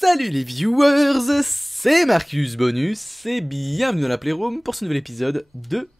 Salut les viewers, c'est Marcus Bonus et bienvenue dans la Playroom pour ce nouvel épisode de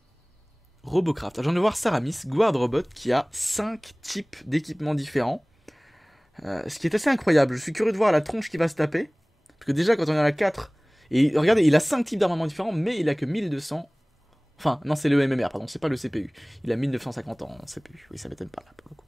Robocraft. Alors, je viens de voir Saramis, Guard Robot, qui a 5 types d'équipements différents. Euh, ce qui est assez incroyable, je suis curieux de voir la tronche qui va se taper. Parce que déjà quand on en a 4, et regardez, il a 5 types d'armements différents, mais il a que 1200... Enfin, non c'est le MMR, pardon, c'est pas le CPU. Il a 1950 ans en CPU, oui ça m'étonne pas là pour le coup.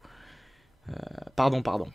Euh, pardon, pardon.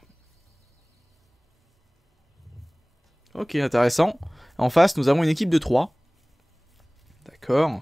Ok, intéressant. En face, nous avons une équipe de 3. D'accord.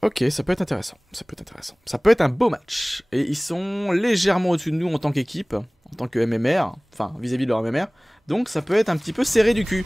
Ok, ça peut être intéressant. Ça peut être intéressant. Ça peut être un beau match. Et ils sont légèrement au-dessus de nous en tant qu'équipe, en tant que MMR, enfin vis-à-vis de leur MMR. Donc ça peut être un petit peu serré du cul.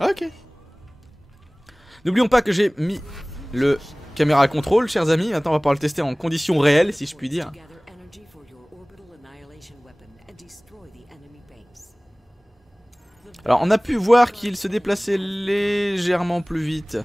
Ok. N'oublions pas que j'ai mis le caméra contrôle, chers amis. Maintenant, on va pouvoir le tester en conditions réelles, si je puis dire. Alors on a pu voir qu'il se déplaçait légèrement plus vite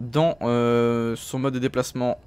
dans euh, son mode de déplacement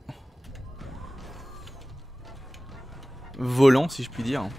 volant si je puis dire.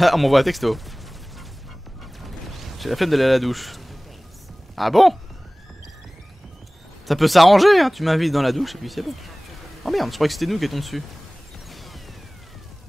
Ah on m'envoie un texto. J'ai la flemme d'aller à la douche. Ah bon? Ça peut s'arranger, hein. tu m'invites dans la douche et puis c'est bon. Oh merde, je croyais que c'était nous qui étions dessus.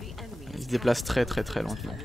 Il se déplace très très très lentement.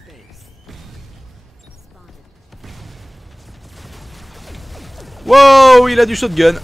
Wow, il a du shotgun.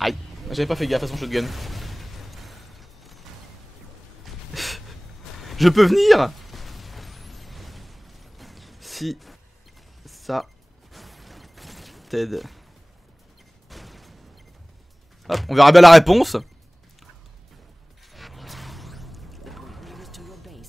Aïe, j'avais pas fait gaffe à son shotgun. Je peux venir ça t'aide. Hop, on verra bien la réponse.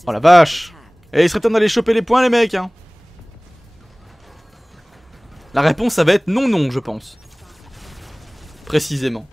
Oh la vache Et il serait temps d'aller choper les points les mecs hein. La réponse ça va être non non je pense. Précisément.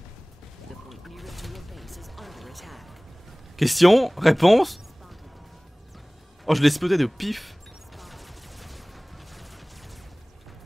Question, réponse. Oh je l'ai exploité de pif.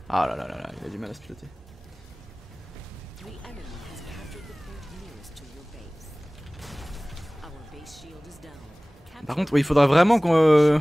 Ah là là là là, il a du mal à se piloter. Par contre, il faudra vraiment qu'on euh,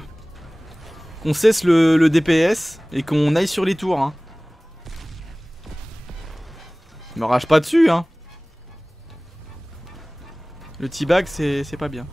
qu'on cesse le, DPS et qu'on aille sur les tours. Hein. Me rage pas dessus, hein. Le T-Bag, c'est pas bien.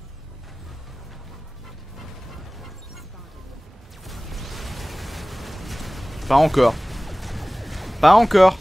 Pas encore. Pas encore.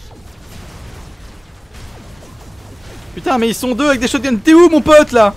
Putain, mais ils sont deux avec des shotguns. T'es où, mon pote, là?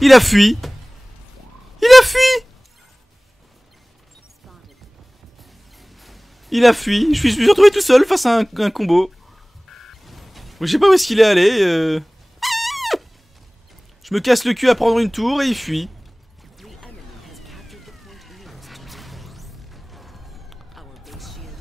Il a fui. Il a fui Il a fui. Je suis, je retrouvé tout seul face à un, combo. Je sais pas où est-ce qu'il est allé. Euh. Je me casse le cul à prendre une tour et il fuit.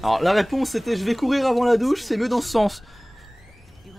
Alors la réponse c'était je vais courir avant la douche, c'est mieux dans ce sens.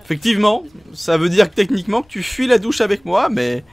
Effectivement, ça veut dire techniquement que tu fuis la douche avec moi, mais...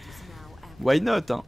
Why not, hein?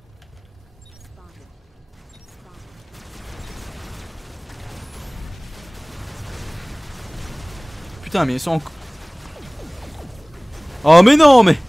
Putain, mais ils sont... Oh mais non, mais...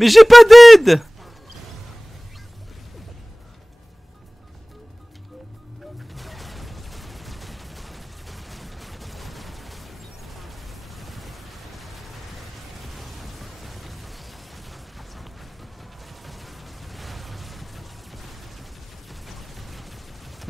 Mais j'ai pas d'aide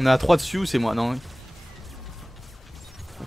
On a 3 dessus c'est moi Non.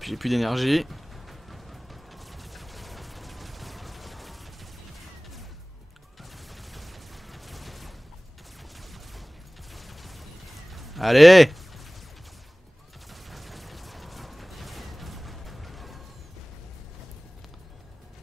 Puis j'ai plus d'énergie. Allez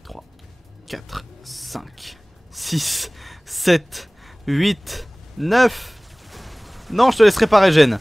3, 4, 5, 6, 7, 8, 9 Non, je te laisserai pas régène.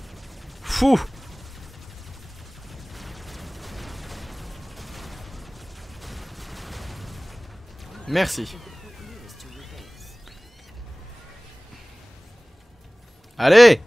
Merci. Allez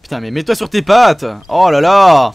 Putain mais mets-toi sur tes pattes Oh là là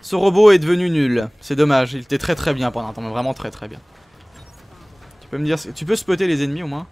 Ce robot est devenu nul. C'est dommage, il était très très bien pendant un temps, mais vraiment très très bien. Tu peux me dire... Tu peux spotter les ennemis au moins?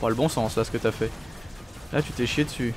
Pas le bon sens là ce que t'as fait. Là tu t'es chié dessus.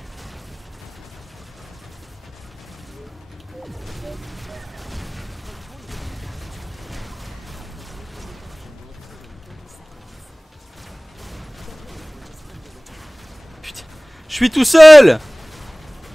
Putain. Je suis tout seul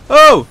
Oh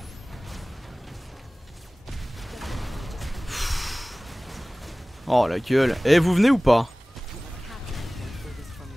Oh la gueule. Eh vous venez ou pas?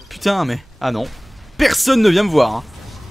Putain mais... Ah non. Personne ne vient me voir. Hein.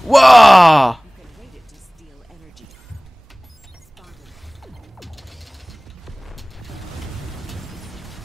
Waouh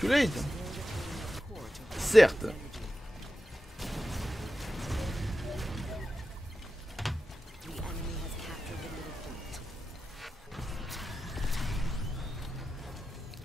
Too. Certes.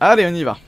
Allez, on y va.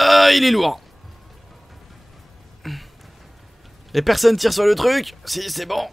Ah, il est lourd. Les personnes tirent sur le truc Si, c'est bon.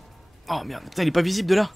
Oh merde, putain, il est pas visible de là.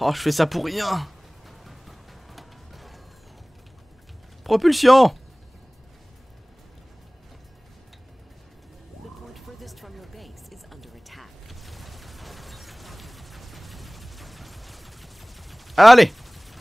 Oh, je fais ça pour rien. Propulsion Allez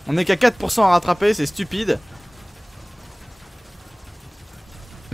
On est qu'à 4% à rattraper, c'est stupide.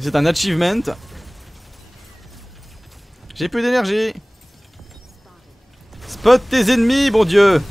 C'est un achievement. J'ai plus d'énergie. Spot tes ennemis, bon dieu.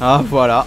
Ah, voilà.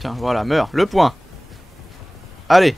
Tiens, voilà, meurs. Le point. Allez.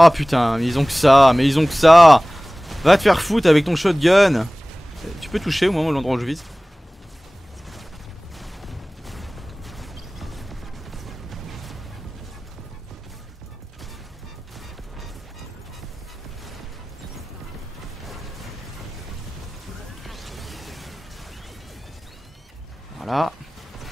Oh putain, mais ils ont que ça, mais ils ont que ça. Va te faire foutre avec ton shotgun. Tu peux toucher au moment où l'endroit où je vise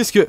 Qu'est-ce que...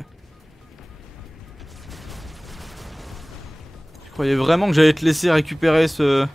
Je croyais vraiment que j'allais te laisser récupérer ce...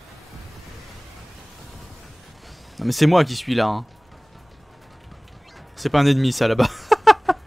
Non mais c'est moi qui suis là. Hein. C'est pas un ennemi ça là-bas.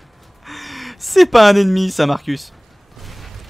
c'est pas un ennemi ça Marcus.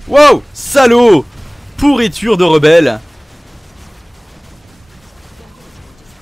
Wow Salaud Pourriture de rebelle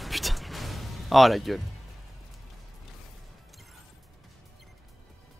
Putain. Oh la gueule.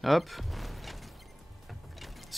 Hop.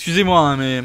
Excusez-moi, hein, mais...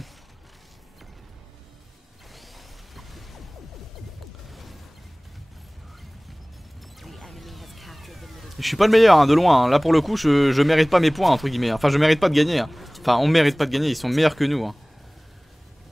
Je suis pas le meilleur, hein, de loin. Hein. Là, pour le coup, je, je, mérite pas mes points, entre guillemets. Enfin, je mérite pas de gagner. Enfin, on mérite pas de gagner. Ils sont meilleurs que nous.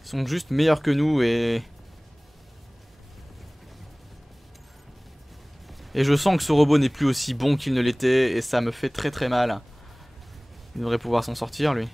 Ils sont juste meilleurs que nous et... Et je sens que ce robot n'est plus aussi bon qu'il ne l'était. Et ça me fait très très mal. Il devrait pouvoir s'en sortir, lui.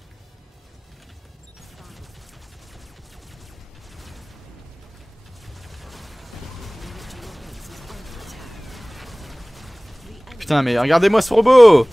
Putain, mais regardez-moi ce robot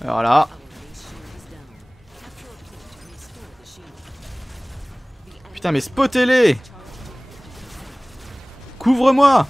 Voilà. Putain, mais spottez-les Couvre-moi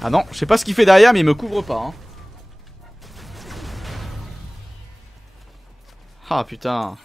Ah non, je sais pas ce qu'il fait derrière, mais il me couvre pas. Hein. Ah putain.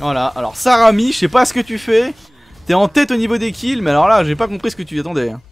Voilà, alors Sarami, je sais pas ce que tu fais. T'es en tête au niveau des kills, mais alors là, j'ai pas compris ce que tu attendais. Hein.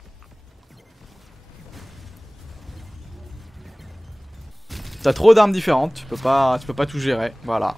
T'as trop d'armes différentes, tu peux pas tu peux pas tout gérer. Voilà.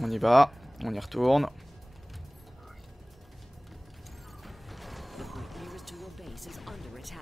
On y va, on y retourne.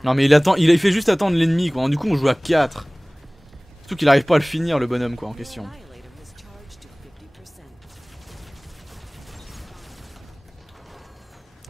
Non mais il attend, il fait juste attendre l'ennemi quoi. Du coup on joue à 4. Surtout qu'il arrive pas à le finir le bonhomme quoi en question.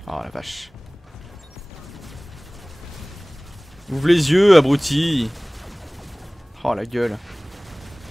Oh la vache. Ouvre les yeux, abruti. Oh la gueule.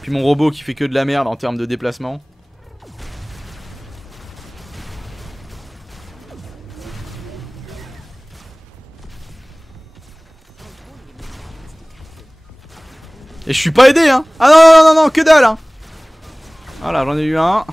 Puis mon robot qui fait que de la merde en termes de déplacement. Et je suis pas aidé hein Ah non non non non que dalle hein Voilà j'en ai eu un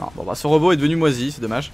Non bon bah ce robot est devenu moisi c'est dommage.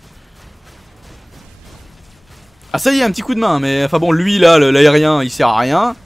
Ah ça y est un petit coup de main mais enfin bon lui là l'aérien il sert à rien.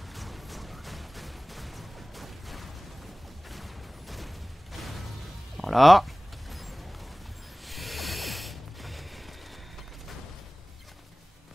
Voilà.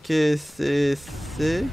Qu'est-ce que c'est?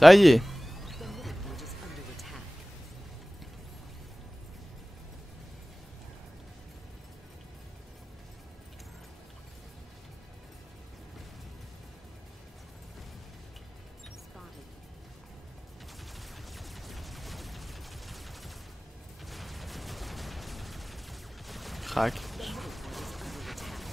Ça y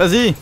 Vas-y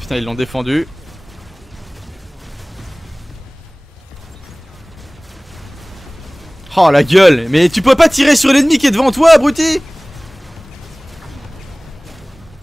Putain, ils l'ont défendu. Oh la gueule Mais tu peux pas tirer sur l'ennemi qui est devant toi, abruti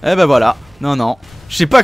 Eh ben voilà. Non, non. Je sais pas...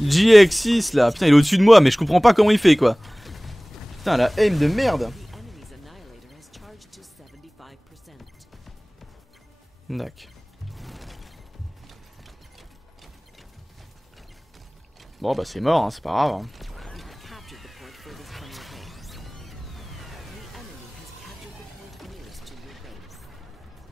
GX6 là, putain il est au-dessus de moi mais je comprends pas comment il fait quoi. Putain, la aim de merde. D'accord. Bon bah c'est mort, hein, c'est pas grave. Hein.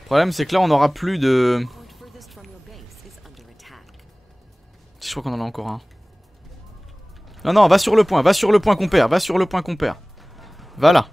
Le problème c'est que là on aura plus de... Je crois qu'on en a encore un. Non non va sur le point, va sur le point qu'on perd, va sur le point qu'on perd. Voilà.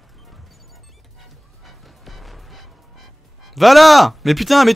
Voilà Mais putain mais...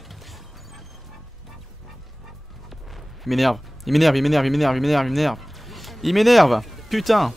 Il m'énerve, il m'énerve, il m'énerve, il m'énerve, il m'énerve, il m'énerve. Il m'énerve Putain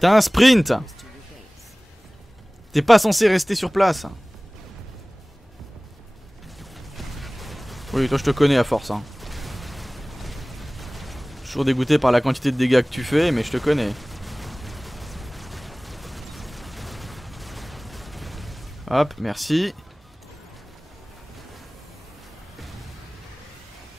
T'as un sprint T'es pas censé rester sur place. Oui, toi je te connais à force. Hein. Toujours dégoûté par la quantité de dégâts que tu fais, mais je te connais. Hop, merci.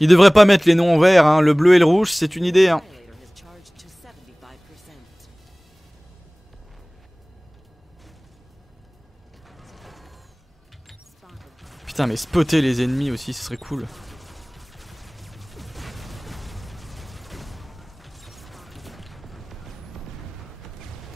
Il devrait pas mettre les noms en vert, hein. le bleu et le rouge, c'est une idée. Hein. Mais spotter les ennemis aussi, ce serait cool.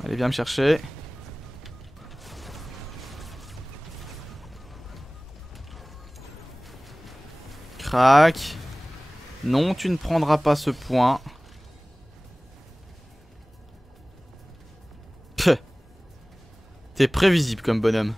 Allez, viens me chercher. Crac. Non, tu ne prendras pas ce point. T'es prévisible comme bonhomme.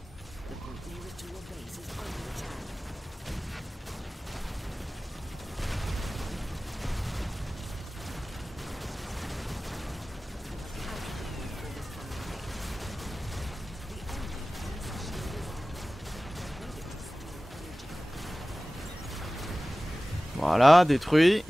Détruit.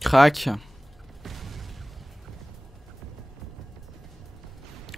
Crac.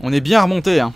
On est bien remonté, hein.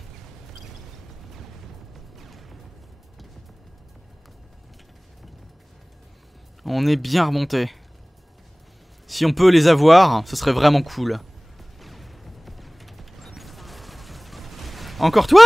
On est bien remonté. Si on peut les avoir, ce serait vraiment cool. Encore toi?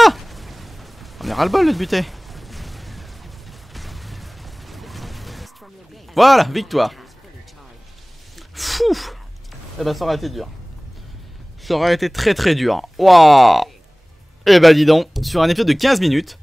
On est ras-le-bol de te buter. Voilà, victoire. Fou Eh ben ça aurait été dur. Ça aurait été très très dur. Waouh Eh ben dis donc, sur un épisode de 15 minutes.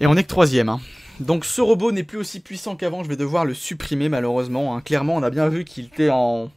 Et on est que troisième. Hein. Donc ce robot n'est plus aussi puissant qu'avant, je vais devoir le supprimer malheureusement. Hein. Clairement, on a bien vu qu'il était en...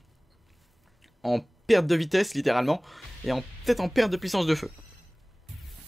en perte de vitesse littéralement, et en peut-être en perte de puissance de feu.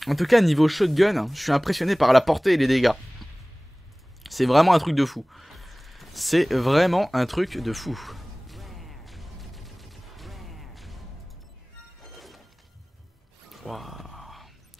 En tout cas, niveau shotgun, je suis impressionné par la portée et les dégâts. C'est vraiment un truc de fou. C'est vraiment un truc de fou.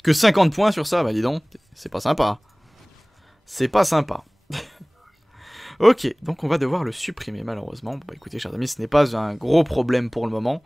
Que 50 points sur ça, bah dis donc, c'est pas sympa. C'est pas sympa. ok, donc on va devoir le supprimer malheureusement. Bah écoutez, chers amis, ce n'est pas un gros problème pour le moment.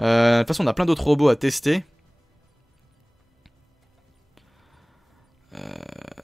Euh, de toute façon, on a plein d'autres robots à tester. Euh,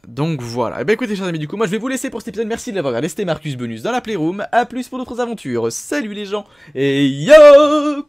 donc voilà. Et eh bah ben, écoutez, chers amis, du coup, moi je vais vous laisser pour cet épisode. Merci de l'avoir regardé. C'était Marcus Bonus dans la Playroom. A plus pour d'autres aventures. Salut les gens. Et yop